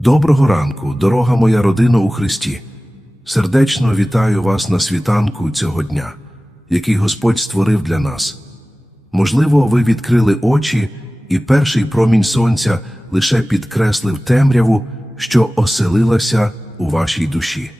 Доброго ранку, дорога моя родина у Христі. Сердечно вітаю вас на світанку цього дня, який Господь створив для нас. Можливо, ви відкрили очі, і перший промінь сонця лише підкреслив темряву, що оселилася у вашій душі.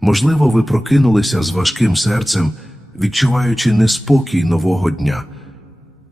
Можливо, ви прокинулися з важким серцем, відчуваючи неспокій нового дня,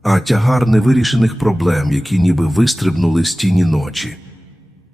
а тягар невирішених проблем, які ніби вистрибнули з тіні ночі.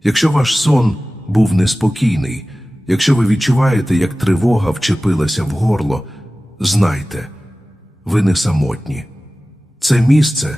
Якщо ваш сон був неспокійний, якщо ви відчуваєте, як тривога вчепилася в горло, знайте, ви не самотні. Це місце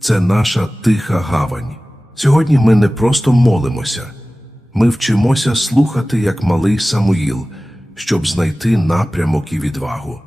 це наша тиха гавань. Сьогодні ми не просто молимося, ми вчимося слухати як малий Самуїл, щоб знайти напрямок і відвагу.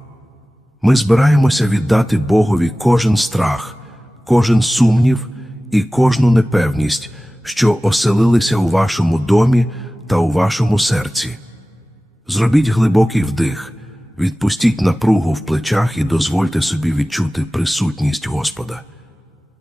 Ми збираємося віддати Богові кожен страх, кожен сумнів і кожну непевність, що оселилися у вашому домі та у вашому серці. Зробіть глибокий вдих, відпустіть напругу в плечах і дозвольте собі відчути присутність Господа.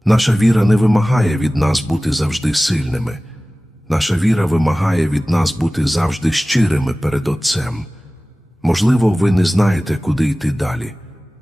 Наша віра не вимагає від нас бути завжди сильними. Наша віра вимагає від нас бути завжди щирими перед Отцем. Можливо, ви не знаєте, куди йти далі.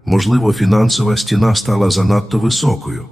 Можливо, фінансова стіна стала занадто високою,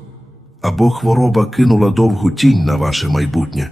або хвороба кинула довгу тінь на ваше майбутнє,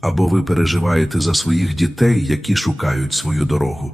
або ви переживаєте за своїх дітей, які шукають свою дорогу.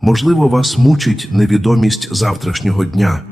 Можливо, вас мучить невідомість завтрашнього дня,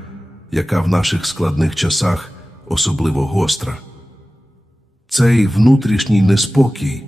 яка в наших складних часах особливо гостра. Цей внутрішній неспокій,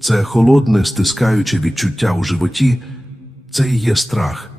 це холодне, стискаюче відчуття у животі, це і є страх.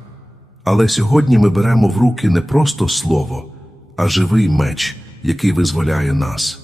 Але сьогодні ми беремо в руки не просто слово, а живий меч, який визволяє нас.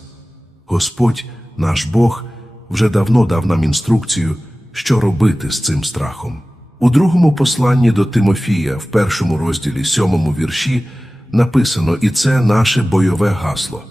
Господь, наш Бог, вже давно дав нам інструкцію, що робити з цим страхом. У другому посланні до Тимофія, в першому розділі, сьомому вірші, написано, і це наше бойове гасло.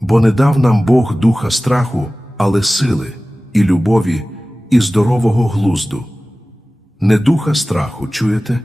Бо не дав нам Бог духа страху, але сили, і любові, і здорового глузду. Не духа страху, чуєте?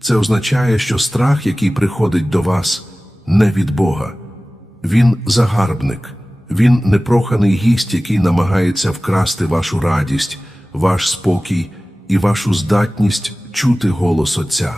Це означає, що страх, який приходить до вас, не від Бога. Він загарбник, він непроханий гість, який намагається вкрасти вашу радість, ваш спокій і вашу здатність чути голос Отця.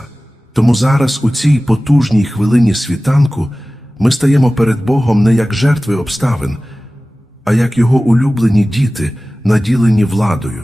Тому зараз, у цій потужній хвилині світанку, ми стаємо перед Богом не як жертви обставин, а як його улюблені діти, наділені владою.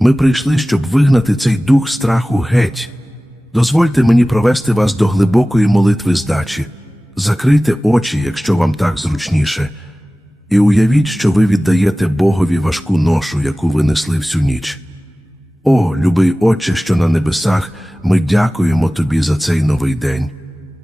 Ми прийшли, щоб вигнати цей дух страху геть. Дозвольте мені провести вас до глибокої молитви здачі. Закрийте очі, якщо вам так зручніше, і уявіть, що ви віддаєте Богові важку ношу, яку ви несли всю ніч. О, любий Отче, що на небесах, ми дякуємо Тобі за цей новий день.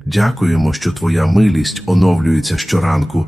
Дякуємо, що Твоя милість оновлюється щоранку,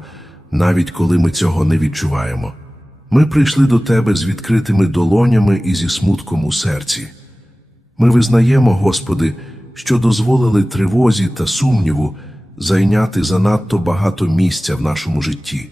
навіть коли ми цього не відчуваємо. Ми прийшли до Тебе з відкритими долонями і зі смутком у серці. Ми визнаємо, Господи, що дозволили тривозі та сумніву зайняти занадто багато місця в нашому житті.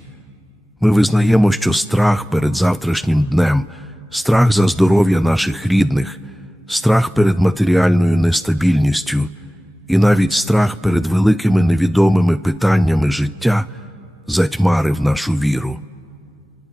Ми визнаємо, що страх перед завтрашнім днем, страх за здоров'я наших рідних, страх перед матеріальною нестабільністю і навіть страх перед великими невідомими питаннями життя затьмарив нашу віру.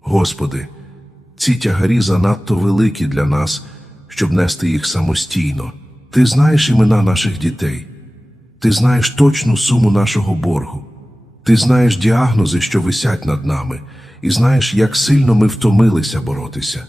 Господи, ці тягарі занадто великі для нас, щоб нести їх самостійно. Ти знаєш імена наших дітей, ти знаєш точну суму нашого боргу, ти знаєш діагнози, що висять над нами, і знаєш, як сильно ми втомилися боротися.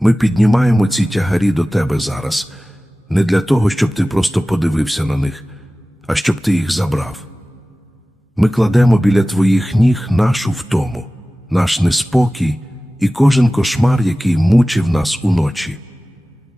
Ми піднімаємо ці тягарі до тебе зараз, не для того, щоб ти просто подивився на них, а щоб ти їх забрав. Ми кладемо біля твоїх ніг нашу втому, наш неспокій і кожен кошмар, який мучив нас уночі.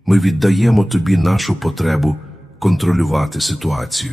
Ми віддаємо тобі нашу потребу контролювати ситуацію.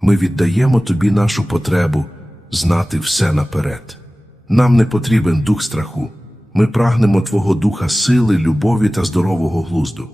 Ми віддаємо тобі нашу потребу знати все наперед. Нам не потрібен дух страху. Ми прагнемо Твого духа сили, любові та здорового глузду.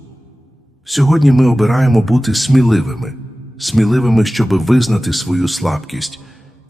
Сьогодні ми обираємо бути сміливими, сміливими, щоб визнати свою слабкість,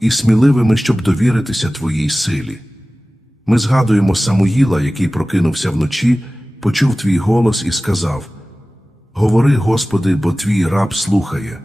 і сміливими, щоб довіритися Твоїй силі. Ми згадуємо Самуїла, який прокинувся вночі, почув твій голос і сказав: Говори, Господи, бо твій раб слухає.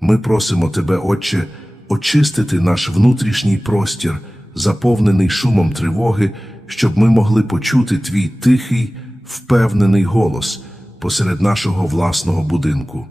Ми просимо Тебе, Отче, очистити наш внутрішній простір, заповнений шумом тривоги, щоб ми могли почути твій тихий, впевнений голос посеред нашого власного будинку.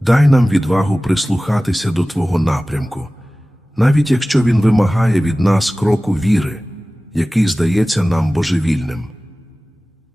Дай нам відвагу прислухатися до Твого напрямку, навіть якщо він вимагає від нас кроку віри, який здається нам божевільним.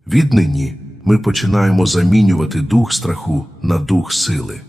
Віднині ми починаємо замінювати дух страху на дух сили.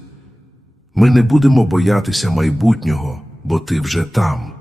Ми не будемо боятися майбутнього, бо ти вже там.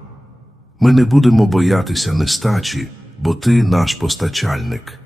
Ми не будемо боятися нестачі, бо ти наш постачальник.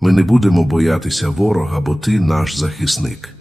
Ми не будемо боятися ворога, бо ти наш захисник.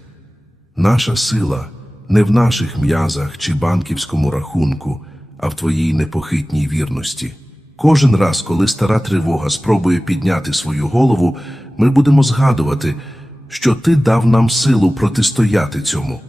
Наша сила не в наших м'язах чи банківському рахунку, а в твоїй непохитній вірності. Кожен раз, коли стара тривога спробує підняти свою голову, ми будемо згадувати, що ти дав нам силу протистояти цьому.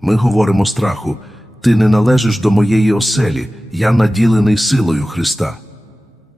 Ми говоримо страху, ти не належиш до моєї оселі, я наділений силою Христа.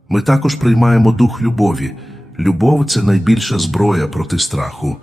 Ми також приймаємо дух любові. Любов це найбільша зброя проти страху,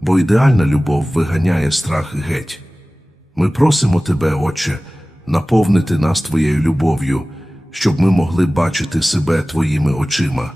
бо ідеальна любов виганяє страх геть. Ми просимо тебе, Отче, наповнити нас твоєю любов'ю, щоб ми могли бачити себе твоїми очима,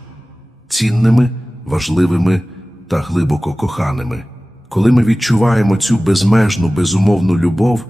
цінними, важливими та глибоко коханими. Коли ми відчуваємо цю безмежну, безумовну любов,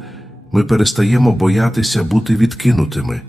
ми перестаємо боятися бути відкинутими,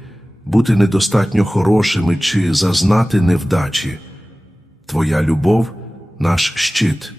бути недостатньо хорошими чи зазнати невдачі. Твоя любов наш щит,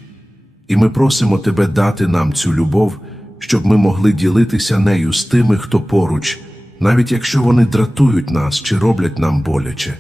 і ми просимо Тебе дати нам цю любов, щоб ми могли ділитися нею з тими, хто поруч, навіть якщо вони дратують нас чи роблять нам боляче.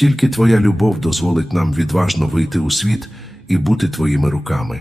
Тільки Твоя любов дозволить нам відважно вийти у світ і бути Твоїми руками.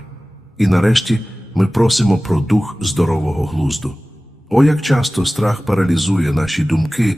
І нарешті ми просимо про дух здорового глузду. О, як часто страх паралізує наші думки,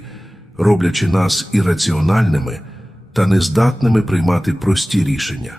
роблячи нас ірраціональними та нездатними приймати прості рішення.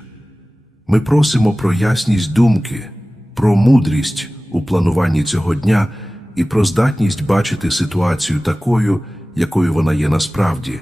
Ми просимо про ясність думки, про мудрість у плануванні цього дня і про здатність бачити ситуацію такою, якою вона є насправді,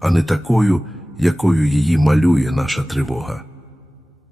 а не такою, якою її малює наша тривога.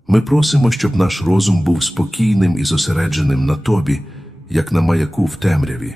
Ми просимо, щоб наш розум був спокійним і зосередженим на тобі, як на маяку в темряві.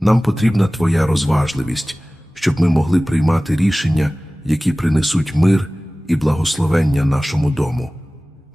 Нам потрібна твоя розважливість, щоб ми могли приймати рішення, які принесуть мир і благословення нашому дому.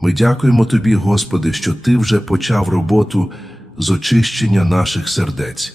Ми дякуємо тобі, Господи, що ти вже почав роботу з очищення наших сердець.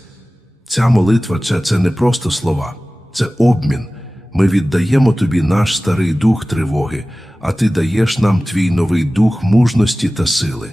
Ця молитва це, не просто слова, це обмін. Ми віддаємо тобі наш старий дух тривоги, а ти даєш нам твій новий дух мужності та сили.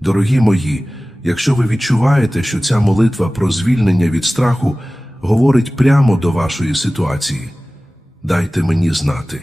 Дорогі мої, якщо ви відчуваєте, що ця молитва про звільнення від страху говорить прямо до вашої ситуації, дайте мені знати.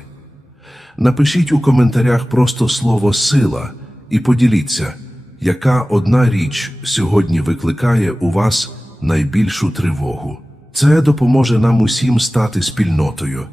Напишіть у коментарях просто слово сила і поділіться, яка одна річ сьогодні викликає у вас найбільшу тривогу. Це допоможе нам усім стати спільнотою,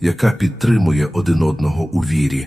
яка підтримує один одного у вірі,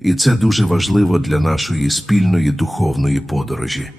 і це дуже важливо для нашої спільної духовної подорожі.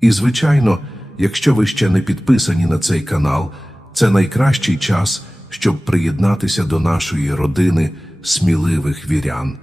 І, звичайно, якщо ви ще не підписані на цей канал, це найкращий час, щоб приєднатися до нашої родини сміливих вірян,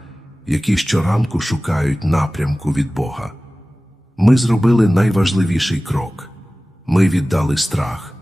які щоранку шукають напрямку від Бога. Ми зробили найважливіший крок ми віддали страх.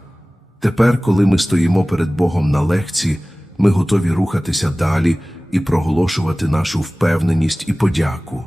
Тепер, коли ми стоїмо перед Богом на легці, ми готові рухатися далі і проголошувати нашу впевненість і подяку.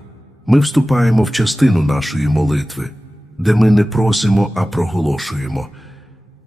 Ми вступаємо в частину нашої молитви, де ми не просимо, а проголошуємо,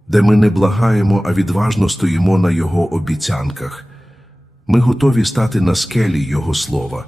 де ми не благаємо, а відважно стоїмо на Його обіцянках. Ми готові стати на скелі Його слова.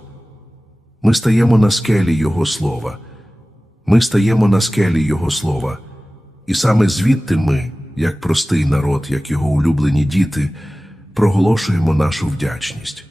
Ми стаємо на скелі Його слова. Ми стаємо на скелі Його слова. І саме звідти ми, як простий народ, як його улюблені діти, проголошуємо нашу вдячність.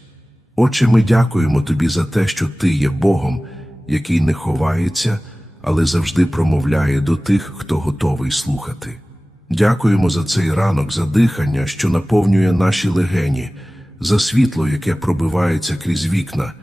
Отче, ми дякуємо Тобі за те, що Ти є Богом, який не ховається, але завжди промовляє до тих, хто готовий слухати. Дякуємо за цей ранок, за дихання, що наповнює наші легені, за світло, яке пробивається крізь вікна,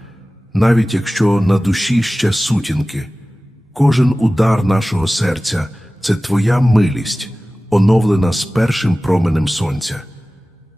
навіть якщо на душі ще сутінки. Кожен удар нашого серця це Твоя милість, оновлена з першим променем сонця.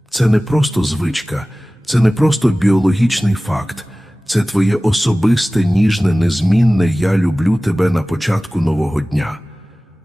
Це не просто звичка, це не просто біологічний факт, це Твоє особисте, ніжне, незмінне Я люблю Тебе на початку нового дня.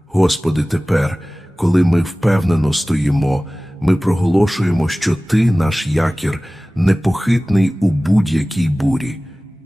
Господи, тепер, коли ми впевнено стоїмо, ми проголошуємо, що ти наш якір, непохитний у будь-якій бурі.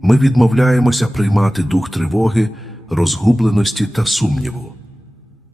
Ми відмовляємося приймати дух тривоги, розгубленості та сумніву.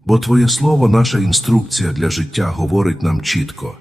Бо Твоє Слово, наша інструкція для життя, говорить нам чітко: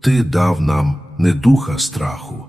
Ти дав нам не духа страху.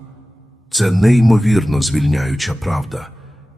Це неймовірно звільняюча правда.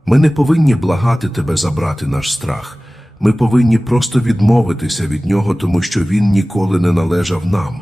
Ми не повинні благати тебе забрати наш страх. Ми повинні просто відмовитися від нього, тому що він ніколи не належав нам.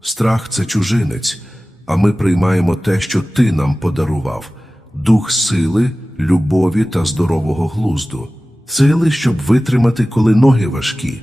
Страх це чужинець, а ми приймаємо те, що ти нам подарував дух сили, любові та здорового глузду, сили, щоб витримати, коли ноги важкі,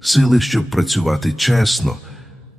сили, щоб працювати чесно,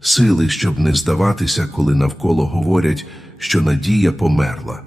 сили, щоб не здаватися, коли навколо говорять, що надія померла,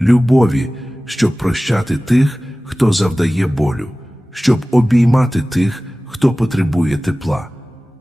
любові, щоб прощати тих, хто завдає болю, щоб обіймати тих, хто потребує тепла,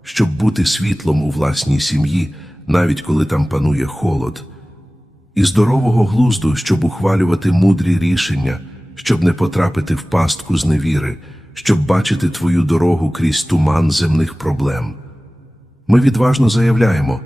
щоб бути світлом у власній сім'ї, навіть коли там панує холод, і здорового глузду, щоб ухвалювати мудрі рішення, щоб не потрапити в пастку зневіри, щоб бачити твою дорогу крізь туман земних проблем. Ми відважно заявляємо,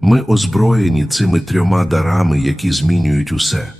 ми озброєні цими трьома дарами, які змінюють усе.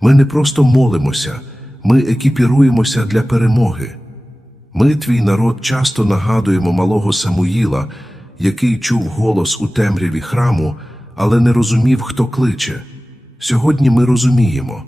Ми не просто молимося, ми екіпіруємося для перемоги. Ми, твій народ, часто нагадуємо малого Самуїла, який чув голос у темряві храму, але не розумів, хто кличе. Сьогодні ми розуміємо.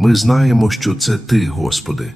Ми знаємо, що це Ти, Господи.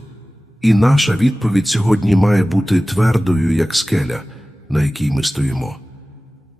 І наша відповідь сьогодні має бути твердою, як скеля, на якій ми стоїмо.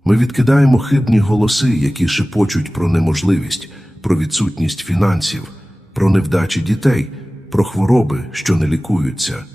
Ми відкидаємо хибні голоси, які шепочуть про неможливість, про відсутність фінансів, про невдачі дітей, про хвороби, що не лікуються.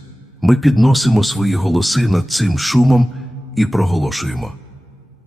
Ми підносимо свої голоси над цим шумом і проголошуємо.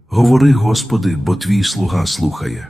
Говори, Господи, бо твій слуга слухає.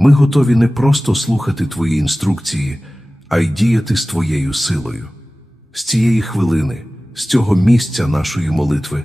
Ми готові не просто слухати Твої інструкції, а й діяти з Твоєю силою. З цієї хвилини, з цього місця нашої молитви,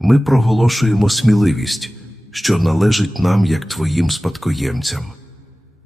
ми проголошуємо сміливість, що належить нам як Твоїм спадкоємцям.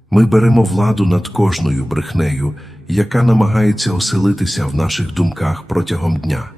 Ми беремо владу над кожною брехнею, яка намагається оселитися в наших думках протягом дня.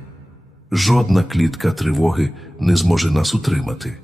Жодна клітка тривоги не зможе нас утримати.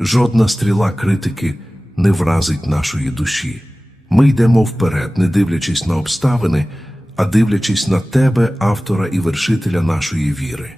Жодна стріла критики не вразить нашої душі. Ми йдемо вперед, не дивлячись на обставини, а дивлячись на тебе, автора і вершителя нашої віри.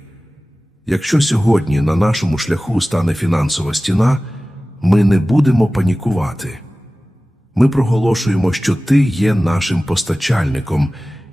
Якщо сьогодні на нашому шляху стане фінансова стіна, ми не будемо панікувати. Ми проголошуємо, що ти є нашим постачальником,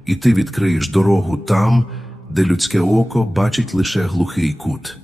і ти відкриєш дорогу там, де людське око бачить лише глухий кут.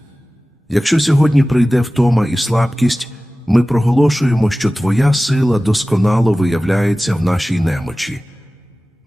Якщо сьогодні прийде втома і слабкість, ми проголошуємо, що Твоя сила досконало виявляється в нашій немочі.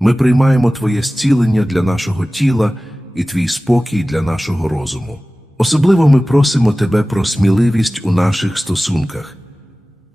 Ми приймаємо Твоє зцілення для нашого тіла і Твій спокій для нашого розуму. Особливо ми просимо Тебе про сміливість у наших стосунках.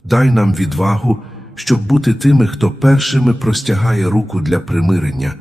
Дай нам відвагу, щоб бути тими, хто першими простягає руку для примирення,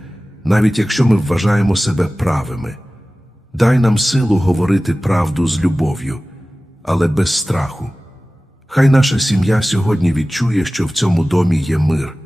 навіть якщо ми вважаємо себе правими. Дай нам силу говорити правду з любов'ю, але без страху. Хай наша сім'я сьогодні відчує, що в цьому домі є мир,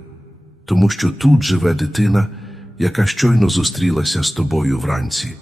тому що тут живе дитина, яка щойно зустрілася з тобою вранці.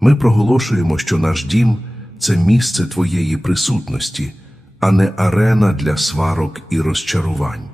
Ми проголошуємо, що наш дім це місце твоєї присутності, а не арена для сварок і розчарувань.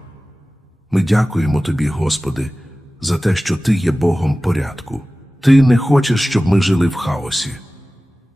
Ми дякуємо тобі, Господи, за те, що Ти є Богом порядку. Ти не хочеш, щоб ми жили в хаосі.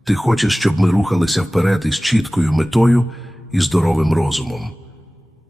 Ти хочеш, щоб ми рухалися вперед із чіткою метою і здоровим розумом.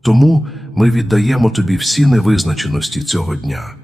Тому ми віддаємо тобі всі невизначеності цього дня.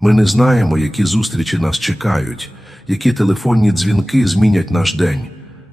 Ми не знаємо, які зустрічі нас чекають, які телефонні дзвінки змінять наш день,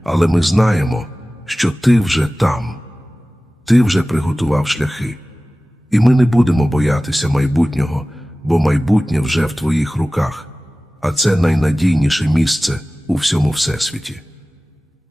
але ми знаємо, що ти вже там, ти вже приготував шляхи. І ми не будемо боятися майбутнього, бо майбутнє вже в твоїх руках, а це найнадійніше місце у всьому всесвіті.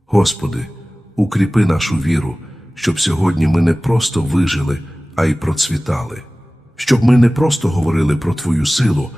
Господи, укріпи нашу віру, щоб сьогодні ми не просто вижили, а й процвітали, щоб ми не просто говорили про Твою силу,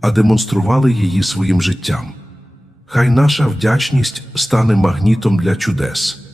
а демонстрували її своїм життям. Хай наша вдячність стане магнітом для чудес.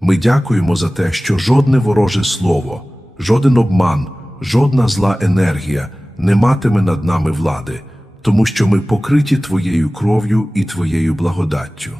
Ми дякуємо за те, що жодне вороже слово, жоден обман, жодна зла енергія не матиме над нами влади, тому що ми покриті Твоєю кров'ю і Твоєю благодаттю.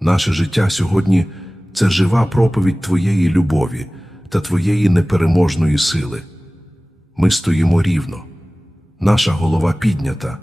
Наше життя сьогодні це жива проповідь Твоєї любові та Твоєї непереможної сили. Ми стоїмо рівно, наша голова піднята,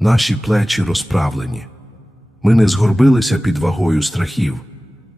наші плечі розправлені. Ми не згорбилися під вагою страхів.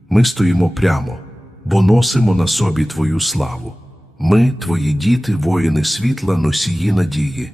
Ми стоїмо прямо, бо носимо на собі Твою славу. Ми, Твої діти, воїни світла, носії надії.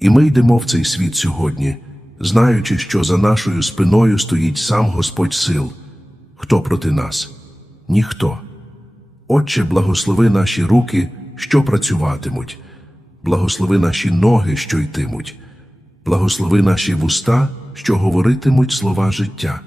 І ми йдемо в цей світ сьогодні, знаючи, що за нашою спиною стоїть сам Господь сил. Хто проти нас? Ніхто. Отче, благослови наші руки, що працюватимуть, благослови наші ноги, що йтимуть, благослови наші вуста, що говоритимуть слова життя.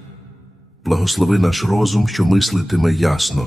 Благослови наш розум, що мислитиме ясно.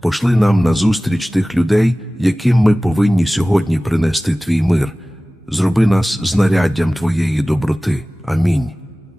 Пошли нам назустріч тих людей, яким ми повинні сьогодні принести твій мир. Зроби нас знаряддям твоєї доброти. Амінь.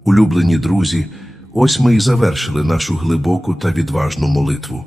Улюблені друзі, ось ми і завершили нашу глибоку та відважну молитву.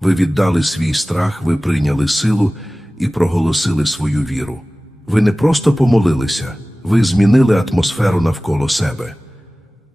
Ви віддали свій страх, ви прийняли силу і проголосили свою віру. Ви не просто помолилися, ви змінили атмосферу навколо себе.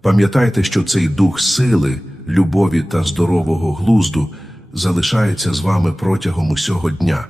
Пам'ятайте, що цей дух сили, любові та здорового глузду залишається з вами протягом усього дня.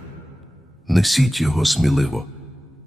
Несіть його сміливо.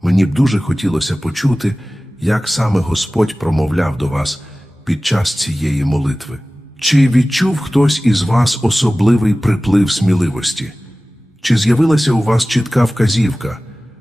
Мені б дуже хотілося почути, як саме Господь промовляв до вас під час цієї молитви. Чи відчув хтось із вас особливий приплив сміливості? Чи з'явилася у вас чітка вказівка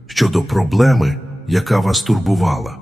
щодо проблеми, яка вас турбувала?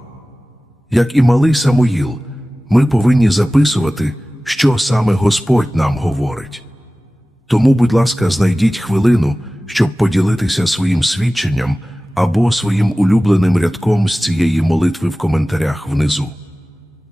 Як і малий Самуїл, ми повинні записувати, що саме Господь нам говорить. Тому, будь ласка, знайдіть хвилину, щоб поділитися своїм свідченням або своїм улюбленим рядком з цієї молитви в коментарях внизу.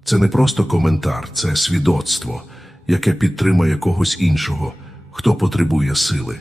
Це не просто коментар, це свідоцтво, яке підтримує когось іншого, хто потребує сили.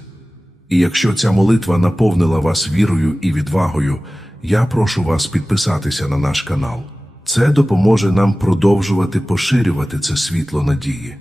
І якщо ця молитва наповнила вас вірою і відвагою, я прошу вас підписатися на наш канал. Це допоможе нам продовжувати поширювати це світло надії.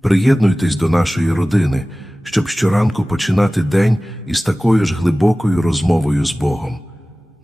Приєднуйтесь до нашої родини, щоб щоранку починати день із такою ж глибокою розмовою з Богом.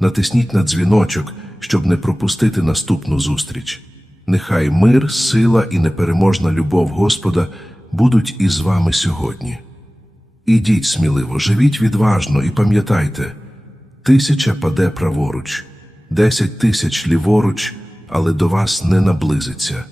Натисніть на дзвіночок, щоб не пропустити наступну зустріч. Нехай мир, сила і непереможна любов Господа будуть із вами сьогодні. Ідіть сміливо, живіть відважно і пам'ятайте, тисяча паде праворуч, десять тисяч ліворуч, але до вас не наблизиться.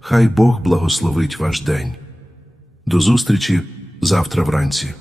Хай Бог благословить ваш день. До зустрічі завтра вранці.